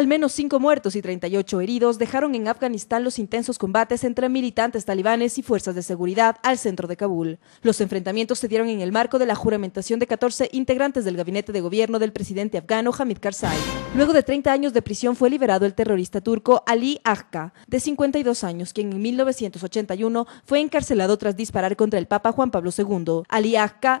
Al menos cinco muertos y 38 heridos dejaron en Afganistán los intensos combates entre militantes talibanes y fuerzas de seguridad al centro de Kabul. Los enfrentamientos se dieron en el marco de la juramentación de 14 integrantes del gabinete de gobierno del presidente afgano Hamid Karzai. Luego de 30 años de prisión fue liberado el terrorista turco Ali Agca, de 52 años, quien en 1981 fue encarcelado tras disparar contra el Papa Juan Pablo II. Ali Agca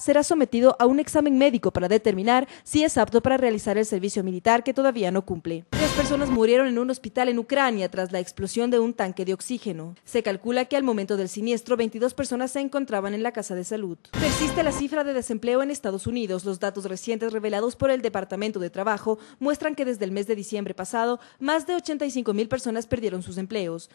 será sometido a un examen médico para determinar si es apto para realizar el servicio militar que todavía no cumple. Tres personas murieron en un hospital en Ucrania tras la explosión de un tanque de oxígeno. Se calcula que al momento del siniestro 22 personas se encontraban en la casa de salud. Persiste la cifra de desempleo en Estados Unidos. Los datos recientes revelados por el Departamento de Trabajo muestran que desde el mes de diciembre pasado, más de 85 mil personas perdieron sus empleos,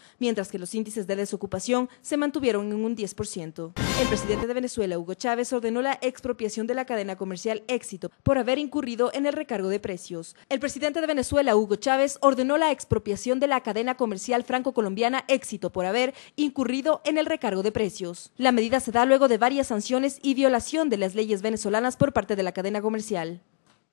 mientras que los índices de desocupación se mantuvieron en un 10%. El presidente de Venezuela, Hugo Chávez, ordenó la expropiación de la cadena comercial Éxito por haber incurrido en el recargo de precios. El presidente de Venezuela, Hugo Chávez, ordenó la expropiación de la cadena comercial franco-colombiana Éxito por haber incurrido en el recargo de precios. La medida se da luego de varias sanciones y violación de las leyes venezolanas por parte de la cadena comercial.